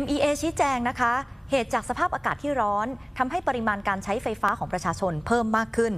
MEA ชี้แจงนะคะ เหตุจากสภาพอากาศที่ร้อนทำให้ปริมาณการใช้ไฟฟ้าของประชาชนเพิ่มมากขึ้น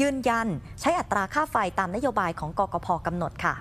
ยืนยันใช้อัตราค่าไฟตามนโยบายของกกพกำหนดค่ะ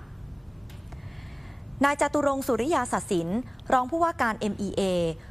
นายจตุรงสุริยาศสินรองผู้ว่าการ MEA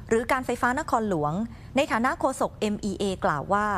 หรือการไฟฟ้านครหลวง ในฐานะโฆษก MEA กล่าวว่า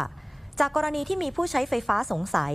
จากกรณีที่มีผู้ใช้ไฟฟ้าสงสัย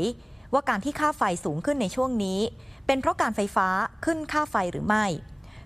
ว่าการที่ค่าไฟสูงขึ้นในช่วงนี้ เป็นเพราะการไฟฟ้าขึ้นค่าไฟหรือไม่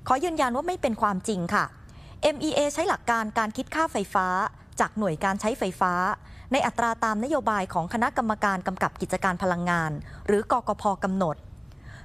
ขอยืนยันว่าไม่เป็นความจริงค่ะ MEA ใช้หลักการการคิดค่าไฟฟ้า จากหน่วยการใช้ไฟฟ้า ในอัตราตามนโยบายของคณะกรรมการกำกับกิจการพลังงาน หรือกกพกำหนด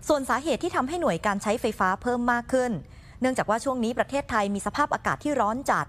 ส่วนสาเหตุที่ทำให้หน่วยการใช้ไฟฟ้าเพิ่มมากขึ้น เนื่องจากว่าช่วงนี้ประเทศไทยมีสภาพอากาศที่ร้อนจัด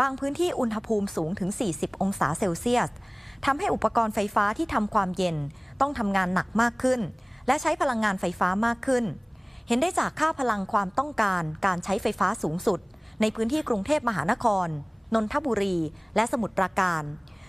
บางพื้นที่อุณหภูมิสูงถึง 40 องศาเซลเซียสทำให้อุปกรณ์ไฟฟ้าที่ทำความเย็นต้องทำงานหนักมากขึ้น และใช้พลังงานไฟฟ้ามากขึ้น เห็นได้จากค่าพลังความต้องการการใช้ไฟฟ้าสูงสุด ในพื้นที่กรุงเทพมหานคร นนทบุรี และสมุทรปราการ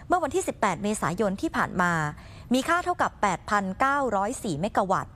เมื่อวันที่ 18 เมษายนที่ผ่านมา มีค่าเท่ากับ 8,904 เมกะวัตต์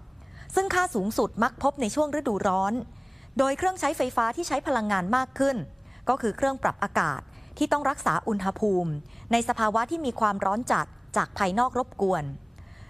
ซึ่งค่าสูงสุดมักพบในช่วงฤดูร้อน โดยเครื่องใช้ไฟฟ้าที่ใช้พลังงานมากขึ้น ก็คือเครื่องปรับอากาศที่ต้องรักษาอุณหภูมิ ในสภาวะที่มีความร้อนจัดจากภายนอกรบกวน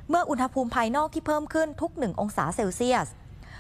เมื่ออุณหภูมิภายนอกที่เพิ่มขึ้นทุก 1 องศาเซลเซียส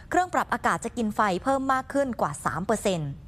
เครื่องปรับอากาศจะกินไฟเพิ่มมากขึ้นกว่า 3%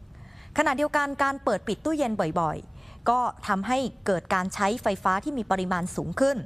ขณะเดียวกันการเปิดปิดตู้เย็นบ่อยๆ ก็ทำให้เกิดการใช้ไฟฟ้าที่มีปริมาณสูงขึ้น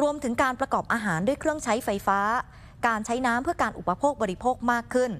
รวมถึงการประกอบอาหารด้วยเครื่องใช้ไฟฟ้า การใช้น้ำเพื่อการอุปโภคบริโภคมากขึ้น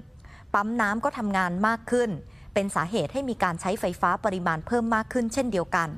ปั๊มน้ำก็ทำงานมากขึ้น เป็นสาเหตุให้มีการใช้ไฟฟ้าปริมาณเพิ่มมากขึ้นเช่นเดียวกัน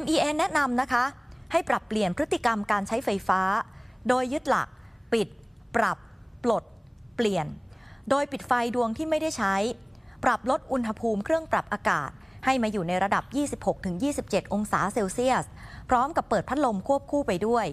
MEA แนะนำนะคะ ให้ปรับเปลี่ยนพฤติกรรมการใช้ไฟฟ้า โดยยึดหลัก ปิด ปรับ ปลด เปลี่ยน โดยปิดไฟดวงที่ไม่ได้ใช้ ปรับลดอุณหภูมิเครื่องปรับอากาศ ให้มาอยู่ในระดับ 26-27 องศาเซลเซียส พร้อมกับเปิดพัดลมควบคู่ไปด้วย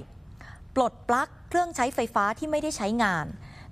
ปลดปลั๊กเครื่องใช้ไฟฟ้าที่ไม่ได้ใช้งาน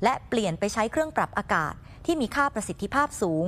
และเปลี่ยนไปใช้เครื่องปรับอากาศที่มีค่าประสิทธิภาพสูง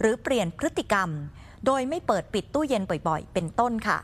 หรือเปลี่ยนพฤติกรรม โดยไม่เปิดปิดตู้เย็นบ่อยๆ เป็นต้นค่ะ